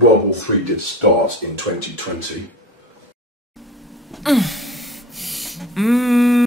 World War III did start in 2020.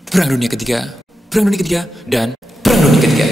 Perang Dunia Ketiga, Perang Dunia Ketiga, dan Perang Dunia Ketiga.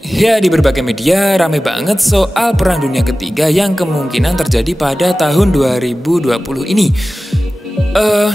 Ya, di berbagai media rame banget soal Perang Dunia Ketiga yang kemungkinan terjadi pada tahun 2020 ini. Eh,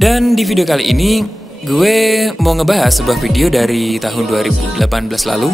dan di video kali ini gue mau ngebahas sebuah video dari tahun 2018 lalu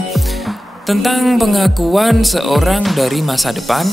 tentang pengakuan seorang dari masa depan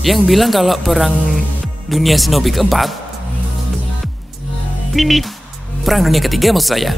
yang bilang kalau perang dunia shinobi keempat Mimi. Perang dunia ketiga maksud saya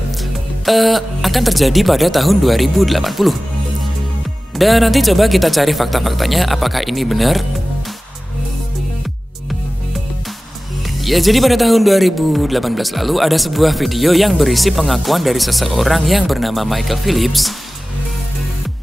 eh, akan terjadi pada tahun 2080 Dan nanti coba kita cari fakta-faktanya apakah ini benar? Ya jadi pada tahun 2018 lalu ada sebuah video yang berisi pengakuan dari seseorang yang bernama Michael Phillips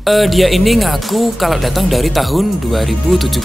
Uh, dia ini ngaku kalau datang dari tahun 2075.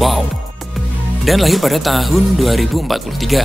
Wow. Dan lahir pada tahun 2043.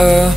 Uh,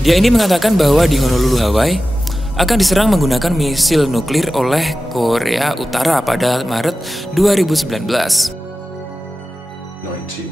dia ini mengatakan bahwa di Honolulu, Hawaii akan diserang menggunakan misil nuklir oleh Korea Utara pada Maret 2019. 19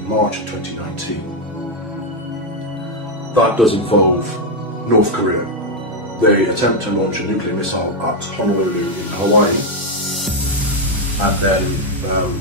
March 2019. That does involve North Korea. They attempt to launch a nuclear missile at Honolulu in Hawaii, and then um,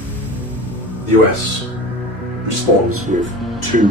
the US responds with two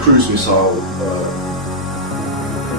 cruise missile uh,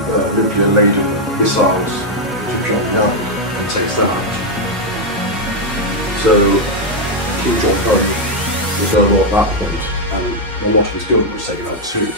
uh, nuclear laden missiles to Pyongyang and takes that out. So Kim Jong Un was at that point, and a lot of his government was taken out too.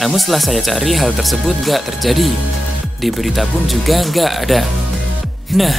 Namun setelah saya cari hal tersebut gak terjadi. Di berita pun juga gak ada. Nah,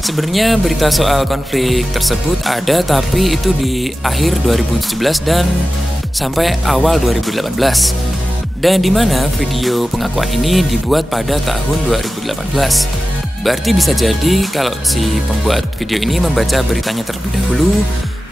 sebenarnya berita soal konflik tersebut ada tapi itu di akhir 2017 dan sampai awal 2018. Dan di mana video pengakuan ini dibuat pada tahun 2018. Berarti bisa jadi kalau si pembuat video ini membaca beritanya terlebih dahulu,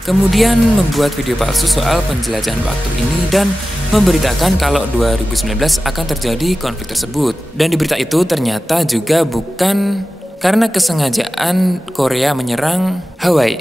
kemudian membuat video palsu soal penjelajahan waktu ini dan memberitakan kalau 2019 akan terjadi konflik tersebut. Dan di berita itu ternyata juga bukan karena kesengajaan Korea menyerang Hawaii,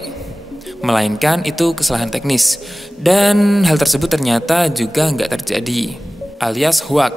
melainkan itu kesalahan teknis. Dan hal tersebut ternyata juga nggak terjadi, alias hoak.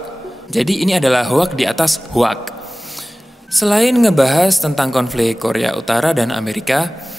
Jadi ini adalah hoak di atas hoak. Selain ngebahas tentang konflik Korea Utara dan Amerika,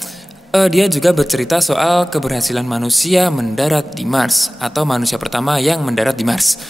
uh, dia juga bercerita soal keberhasilan manusia mendarat di Mars atau manusia pertama yang mendarat di Mars.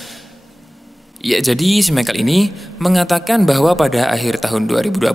Ya, jadi si Michael ini mengatakan bahwa pada akhir tahun 2020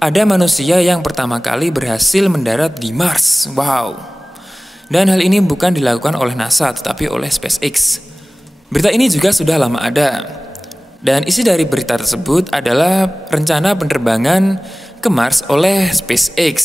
ada manusia yang pertama kali berhasil mendarat di Mars. Wow. Dan hal ini bukan dilakukan oleh NASA tetapi oleh SpaceX. Berita ini juga sudah lama ada. Dan isi dari berita tersebut adalah rencana penerbangan ke Mars oleh SpaceX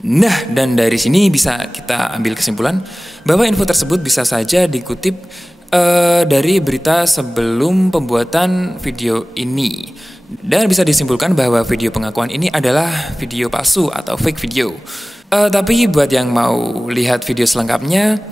Nah, dan dari sini bisa kita ambil kesimpulan bahwa info tersebut bisa saja dikutip uh, dari berita sebelum pembuatan video ini. Dan bisa disimpulkan bahwa video pengakuan ini adalah video palsu atau fake video. Uh, tapi buat yang mau lihat video selengkapnya,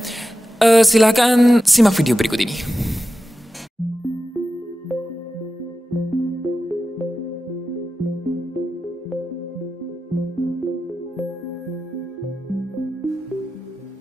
uh, silakan simak video berikut ini.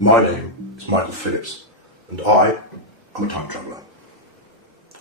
My name is Michael Phillips, and I am a time traveller.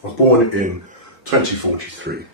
I was born in 2043.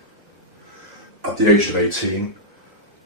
At the age of 18,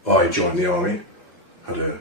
I joined the army, had a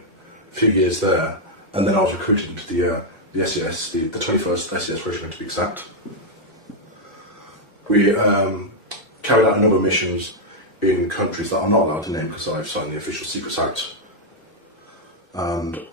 few years there, and then I was recruited into the, uh, the SAS, the, the 21st SAS Regiment to be exact. We um, carried out a number of missions in countries that I'm not allowed to name because I've signed the Official Secrets Act. And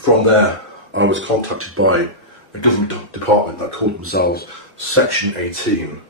from there, I was contacted by a government department that called themselves Section 18.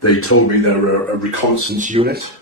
They told me they were a reconnaissance unit.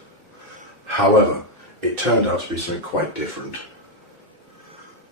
However, it turned out to be something quite different.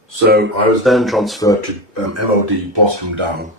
So I was then transferred to um, MOD Boscombe Down,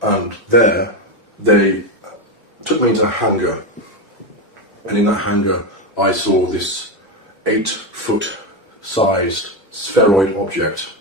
and there they took me into a hangar, and in that hangar I saw this eight foot sized spheroid object.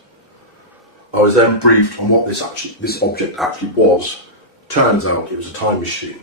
I was then briefed on what this actually, this object actually was. Turns out it was a time machine.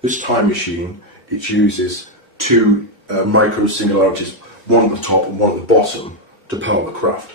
This time machine, it uses two uh, micro singularities one at the top and one at the bottom to power the craft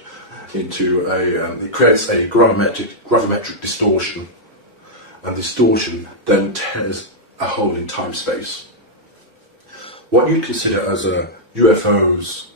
into a, um, it creates a gravimetric, gravimetric distortion, and distortion then tears a hole in time space. What you'd consider as a UFOs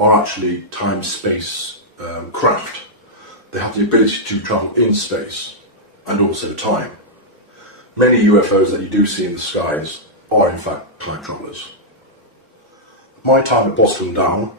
are actually time space um, craft. They have the ability to travel in space and also time. Many UFOs that you do see in the skies are in fact time travelers. My time at Boscombe Down,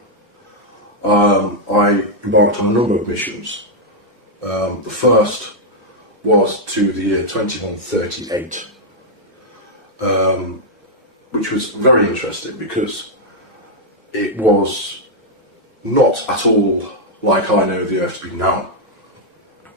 um, I embarked on a number of missions. Um, the first was to the year 2138, um, which was very interesting because it was not at all like I know the Earth to be now.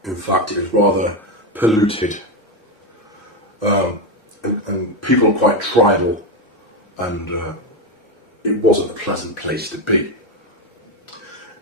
In fact, it was rather polluted. Um, and, and, people are quite tribal, and uh, it wasn't a pleasant place to be.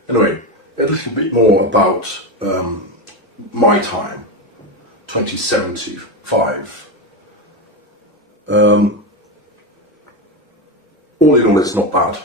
Anyway, a little bit more about um, my time, 2075. Um, all in all, it's not bad.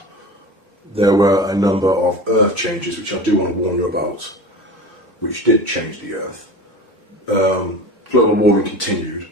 There were a number of earth changes which I do want to warn you about, which did change the earth. Um, global warming continued.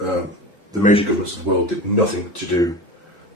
Um, the major governments of the world did nothing to do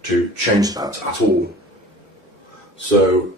to change that at all. So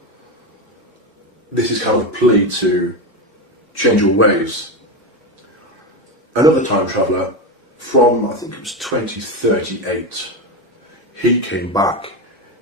this is kind of a plea to change your ways. Another time traveller from, I think it was 2038, he came back.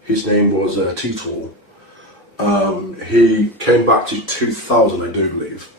His name was uh, Titor. Um, he came back to 2000, I do believe.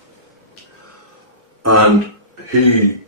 And he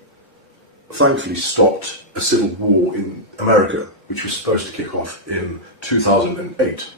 thankfully stopped a civil war in America, which was supposed to kick off in 2008.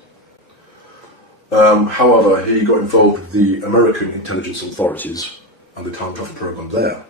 Um, however, he got involved with the American intelligence authorities and the time travel program there.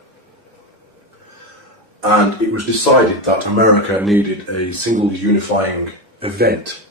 And it was decided that America needed a single unifying event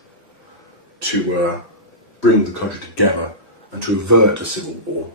to uh, bring the country together and to avert a civil war.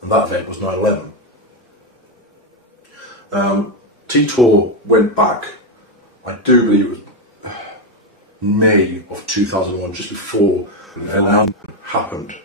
And that event was 9 11. Um, Titor went back, I do believe it was uh, May of 2001, just before and happened.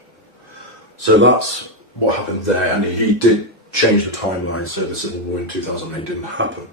So that's what happened there, and he did change the timeline so the Civil War in 2008 didn't happen.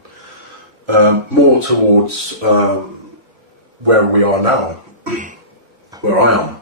Um, more towards um, where we are now, where I am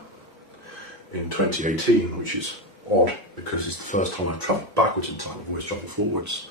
in 2018, which is odd because it's the first time I've travelled backwards in time, I've always travelled forwards.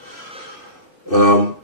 Um,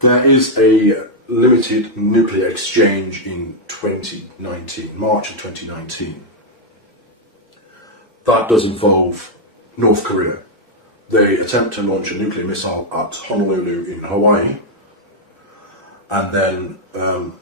there is a limited nuclear exchange in 2019, March of 2019. That does involve North Korea. They attempt to launch a nuclear missile at Honolulu in Hawaii, and then um,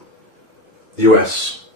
the US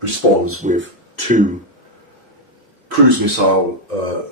responds with two cruise missile uh,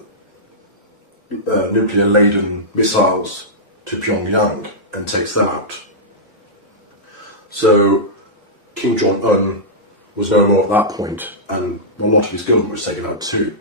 uh, nuclear laden missiles to Pyongyang and takes that out. So Kim Jong Un was no more at that point, and a lot of his government was taken out too.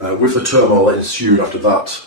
Uh, with the turmoil that ensued after that,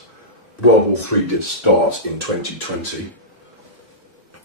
World War III did start in 2020.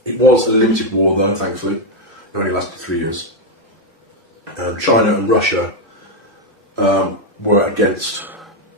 It was a limited war though, thankfully. It only lasted three years. Uh, China and Russia um, were against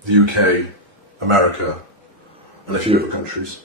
the UK, America, and a few other countries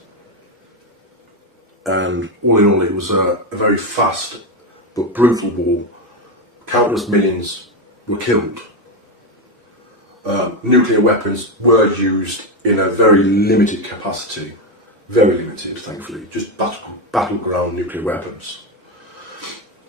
and all in all, it was a, a very fast but brutal war. Countless millions were killed. Uh, nuclear weapons were used in a very limited capacity, very limited, thankfully, just battle, battleground nuclear weapons.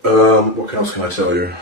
Um, what else can I tell you?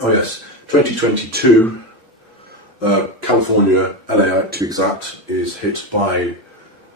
Oh yes, 2022, uh, California, LA to be exact, is hit by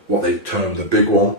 what they term the big one,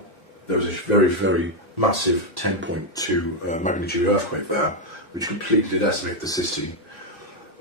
there was a very, very massive 10.2 uh, magnitude earthquake there, which completely decimated the city.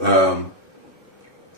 Um,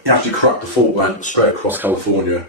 it actually cracked the fault line straight across California.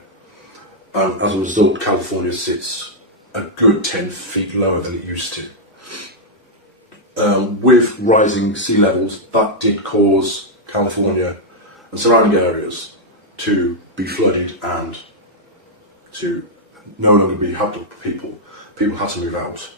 Um, as a result, California sits a good 10 feet lower than it used to. Um, with rising sea levels, that did cause California and surrounding areas to be flooded and to no longer be habitable for people people had to move out.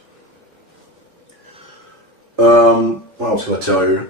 Um, what else can I tell you?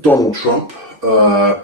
Donald Trump, uh,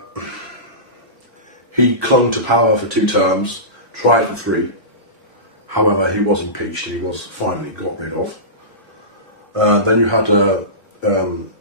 he clung to power for two terms, tried for three. However, he was impeached and he was finally got rid of. Uh, then you had uh, um,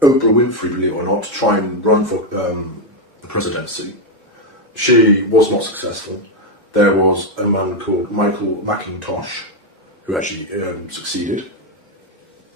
Oprah Winfrey, believe it or not, try and run for um, the presidency. She was not successful. There was a man called Michael McIntosh who actually um, succeeded.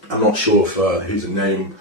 I'm not sure if uh, he's a name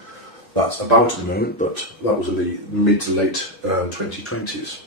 that's about at the moment, but that was in the mid to late uh, 2020s.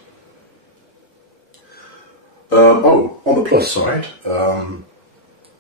Um, oh, on the plus side, um,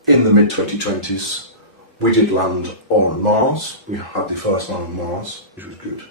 in the mid 2020s, we did land on Mars. We had the first land on Mars, which was good.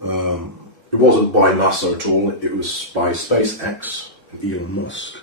Um, it wasn't by NASA at all, it was by SpaceX and Elon Musk.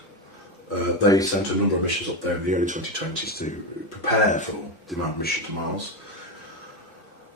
Uh, they sent a number of missions up there in the early 2020s to prepare for the manned mission to Mars.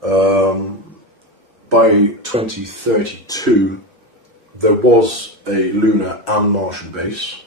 Um, by 2032, there was a lunar and Martian base.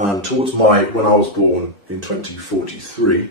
And towards my, when I was born in 2043,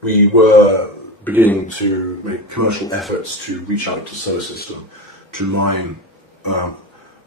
we were beginning to make commercial efforts to reach out to solar system to mine um,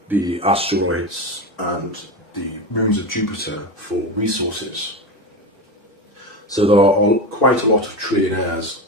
the asteroids and the moons of Jupiter for resources. So there are quite a lot of trillionaires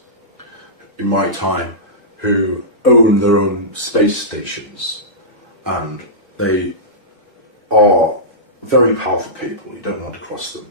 in my time who own their own space stations and they are very powerful people. You don't want to cross them.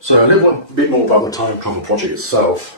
So a little bit more about the time travel project itself.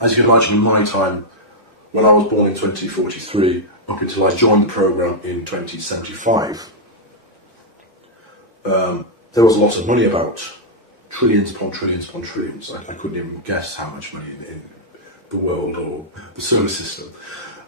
As you can imagine, in my time, when I was born in 2043, up until I joined the program in 2075, um, there was a lot of money about, trillions upon trillions upon trillions. I, I couldn't even guess how much money in, in the world or the solar system.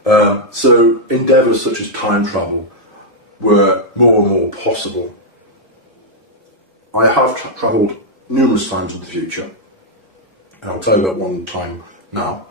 Um, so endeavours such as time travel were more and more possible. I have tra- travelled numerous times in the future, and I'll tell you about one time now.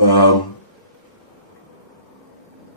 Um,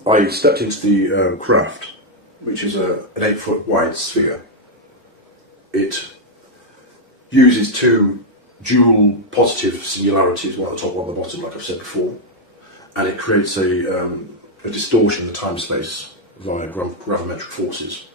I stepped into the um, craft, which is a, an eight foot wide sphere. It uses two dual positive singularities, one at the top, one at the bottom, like I've said before, and it creates a, um, a distortion in the time space via gra- gravimetric forces.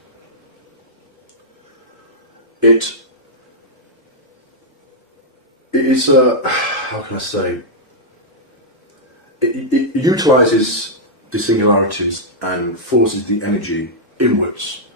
It it is a how can I say it, it utilizes the singularities and forces the energy inwards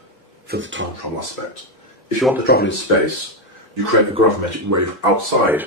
for the time travel aspect. If you want to travel in space, you create a gravimetric wave outside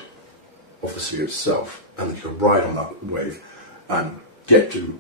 of the sphere itself, and you can ride on that wave and get to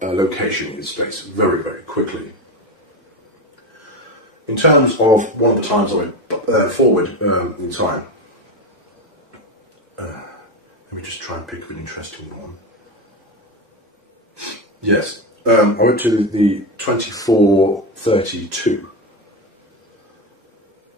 a location in space very, very quickly. In terms of one of the times I went uh, forward um, in time, uh, let me just try and pick an interesting one. Yes, um, I went to the 2432,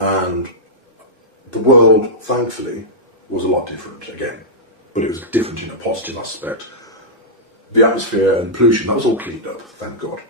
and the world, thankfully, was a lot different again, but it was different in a positive aspect. The atmosphere and pollution, that was all cleaned up, thank God.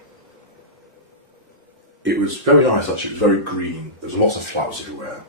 It was very nice actually, it was very green, there was lots of flowers everywhere.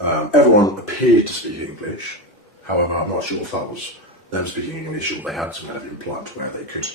Um, everyone appeared to speak English, however, I'm not sure if that was them speaking English or they had some kind of implant where they could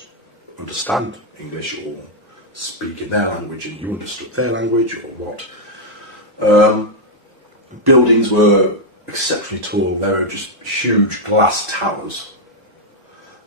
understand English or speak in their language and you understood their language or what. Um, buildings were exceptionally tall. they were just huge glass towers.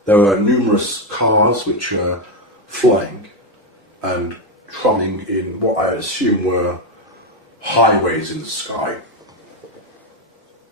There were numerous cars which were flying and travelling in what I assume were highways in the sky.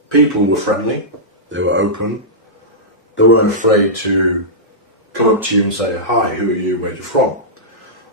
People were friendly, they were open, they weren't afraid to come up to you and say, Hi, who are you, where are you from?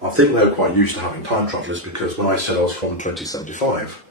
I think they were quite used to having time travellers because when I said I was from 2075,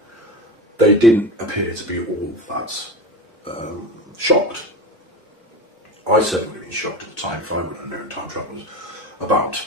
they didn't appear to be all that um, shocked. I certainly would have been shocked at the time if I would have known time travel was about.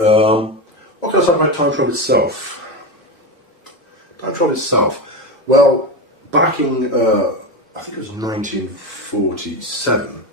Um, what can I say about time travel itself? Time travel itself. Well, back in, uh, I think it was 1947,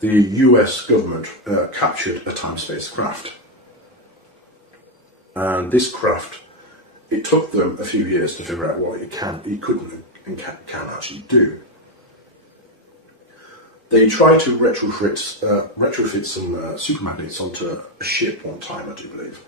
the US government uh, captured a time space craft. And this craft it took them a few years to figure out what it can, it couldn't and can, can actually do. They tried to retrofit, uh, retrofit some uh, supermagnets onto a ship one time, I do believe.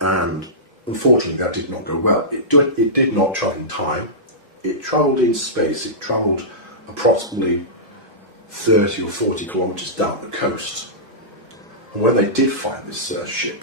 And unfortunately, that did not go well. It, do, it did not travel in time. It travelled in space. It travelled approximately 30 or 40 kilometres down the coast. And when they did find this uh, ship,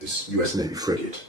this US Navy frigate,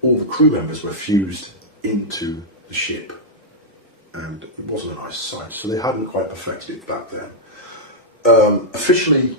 all the crew members were fused into the ship and it wasn't a nice sight. So they hadn't quite perfected it back then. Um, officially,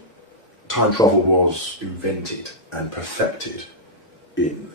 time travel was invented and perfected in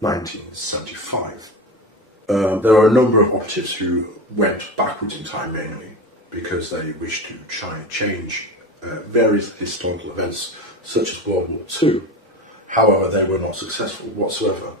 1975. Um, there are a number of operatives who went backwards in time mainly because they wished to try and change uh, various historical events such as World War II. However, they were not successful whatsoever.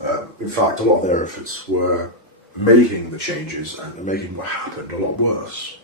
Uh, in fact, a lot of their efforts were making the changes and making what happened a lot worse.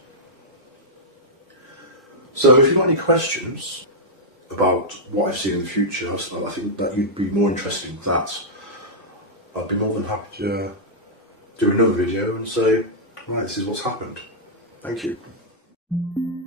So if you've got any questions about what I've seen in the future, I think that you'd be more interested in that. I'd be more than happy to uh, do another video and say, right, this is what's happened. Thank you.